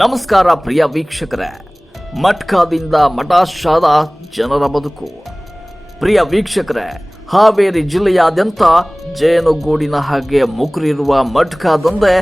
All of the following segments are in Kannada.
ನಮಸ್ಕಾರ ಪ್ರಿಯ ವೀಕ್ಷಕರೇ. ಮಟ್ಕಾದಿಂದ ಮಠಾಶಾದ ಜನರ ಬದುಕು. ಪ್ರಿಯ ವೀಕ್ಷಕರೇ, ಹಾವೇರಿ ಜಿಲ್ಲೆಯಾದ್ಯಂತ ಜೇನುಗೂಡಿನ ಹಾಗೆ ಮುಕ್ರಿರುವ ಮಟ್ಕಾದಂದೆ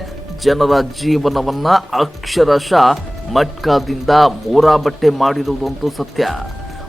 ಜನರ ಜೀವನವನ್ನ ಅಕ್ಷರಶಃ ಮಟ್ಕಾದಿಂದ ಮೂರಾಬಟ್ಟೆ ಮಾಡಿರುವುದಂತೂ ಸತ್ಯ.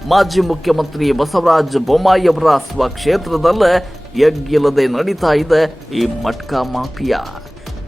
ಮಾಜಿ ಮುಖ್ಯಮಂತ್ರಿ ಬಸವರಾಜ ಬೊಮ್ಮಾಯಿ ಅವರ ಸ್ವಕ್ಷೇತ್ರದಲ್ಲೇ ಎಗ್ಗಿಲ್ಲದೆ ನಡೀತಾ ಇದೆ ಈ ಮಟ್ಕಾ ಮಾಫಿಯಾ.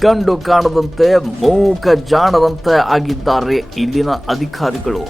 ಕಂಡು ಕಾಣದಂತೆ, ಮೂಕ ಜಾಣರಂತೆ ಆಗಿದ್ದಾರೆ ಇಲ್ಲಿನ ಅಧಿಕಾರಿಗಳು.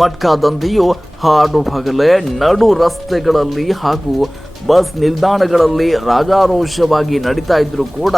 ಮಟ್ಕಾ ದಂಧೆಯು ಹಾಡು ಹಗಲೇ ನಡು ರಸ್ತೆಗಳಲ್ಲಿ ಹಾಗೂ ಬಸ್ ನಿಲ್ದಾಣಗಳಲ್ಲಿ ರಾಜಾರೋಷವಾಗಿ ನಡೀತಾ ಇದ್ರು ಕೂಡ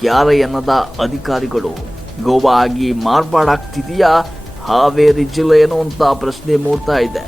ಕ್ಯಾರೆ ಎನ್ನದ ಅಧಿಕಾರಿಗಳು. ಗೋವಾ ಆಗಿ ಮಾರ್ಪಾಡಾಗ್ತಿದೆಯಾ ಹಾವೇರಿ ಜಿಲ್ಲೆ ಏನು ಅಂತ ಪ್ರಶ್ನೆ ಮೂಡ್ತಾ ಇದೆ.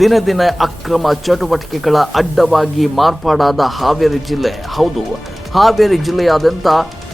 ದಿನ ದಿನೇ ಅಕ್ರಮ ಚಟುವಟಿಕೆಗಳ ಅಡ್ಡವಾಗಿ ಮಾರ್ಪಾಡಾದ ಹಾವೇರಿ ಜಿಲ್ಲೆ. ಹೌದು, ಹಾವೇರಿ ಜಿಲ್ಲೆಯಾದ್ಯಂತ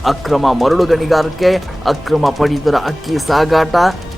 ಅಕ್ರಮ ಮರಳು ಗಣಿಗಾರಿಕೆ, ಅಕ್ರಮ ಪಡಿತರ ಅಕ್ಕಿ ಸಾಗಾಟ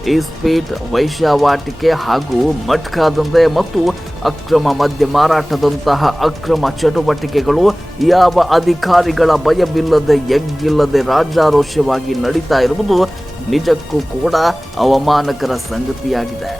ಇಸ್ಪೀಟ್ ವೈಶ್ಯಾವಾಟಿಕೆ ಹಾಗೂ ಮಟ್ಕಾದಂಧೆ ಮತ್ತು ಅಕ್ರಮ ಮದ್ಯ ಮಾರಾಟದಂತಹ ಅಕ್ರಮ ಚಟುವಟಿಕೆಗಳು ಯಾವ ಅಧಿಕಾರಿಗಳ ಭಯವಿಲ್ಲದೆ ಎಗ್ಗಿಲ್ಲದೆ ರಾಜಾರೋಷವಾಗಿ ನಡೀತಾ ಇರುವುದು ನಿಜಕ್ಕೂ ಕೂಡ ಅವಮಾನಕರ ಸಂಗತಿಯಾಗಿದೆ.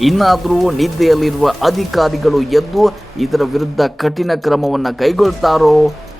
ಇನ್ನಾದರೂ ನಿದ್ದೆಯಲ್ಲಿರುವ ಅಧಿಕಾರಿಗಳು ಎದ್ದು ಇದರ ವಿರುದ್ಧ ಕಠಿಣ ಕ್ರಮವನ್ನು ಕೈಗೊಳ್ತಾರೋ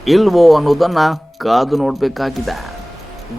ಇಲ್ವೋ ಅನ್ನೋದನ್ನ ಕಾದು ನೋಡಬೇಕಾಗಿದೆ.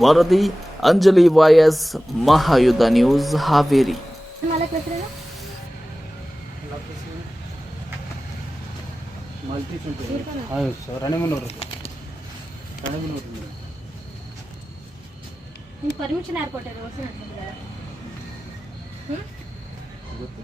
ವರದಿ, Anjali voice Mahayudha news Haveri. Permission ಯಾರು ಕೊಟ್ಟಾರೆ ಹೊಸ ಹ್ಮ್?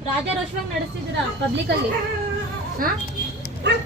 ರಾಜಾರೋಷವಾಗಿ ನಡೆಸ್ತಿದ್ದೀರಾ ಪಬ್ಲಿಕ್ ಅಲ್ಲಿ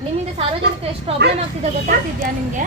ನಿಮ್ಮಿಂದ ಸಾರ್ವಜನಿಕ ಎಷ್ಟು ಪ್ರಾಬ್ಲಮ್ ಆಗ್ತಿದೆ ಗೊತ್ತಾಗ್ತಿದ್ಯಾ ನಿಮ್ಗೆ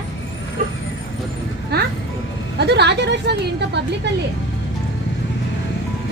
ಅದು ರಾಜರೋಷವಾಗಿ ಇಂಥ ಪಬ್ಲಿಕ್ ಅಲ್ಲಿ?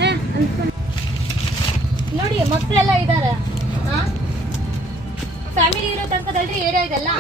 ಏ, ನೋಡಿ ಮಕ್ಕಳೆಲ್ಲ ಇದ್ದಾರೆ ಹಾ? ಫ್ಯಾಮಿಲಿ ಇರೋ ತನಕದಲ್ರಿ ಏರಿಯಾ ಇದೆಲ್ಲ.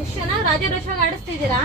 ಎಷ್ಟು ಜನ ರಾಜರೋಷವಾಗಿ ಆಡಿಸ್ತಿದ್ದೀರಾ?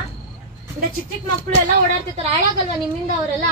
ಚಿಕ್ಕ ಚಿಕ್ಕ ಮಕ್ಕಳು ಎಲ್ಲ ಓಡಾಡ್ತಿರ್ತಾರೆ. ಹಾಳಾಗಲ್ವಾ ನಿಮ್ಮಿಂದ ಅವರೆಲ್ಲ?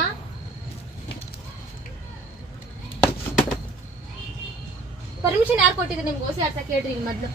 ಪರ್ಮಿಷನ್ ಯಾರು ಕೊಟ್ಟಿದ್ರು ನಿಮ್ಗೆ ಓಸಿ ಆಡ್ತಾ ಕೇಳ್ರಿ ಇಲ್ಲಿ ಮೊದ್ಲು.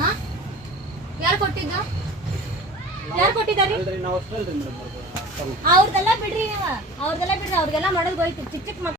ಹಾ? ಯಾರು ಕೊಟ್ಟಿದ್ದು? ಯಾರು ಕೊಟ್ಟಿದ್ದಾರೆ ಅವ್ರದ್ದೆಲ್ಲ ಬಿಡ್ರಿ ನೀವು. ಅವ್ರದೆಲ್ಲ ಬಿಡ್ರಿ. ಅವ್ರಿಗೆಲ್ಲ ಮಾಡೋದು ಹೋಯ್ತು. ಚಿಕ್ಕ ಚಿಕ್ಕ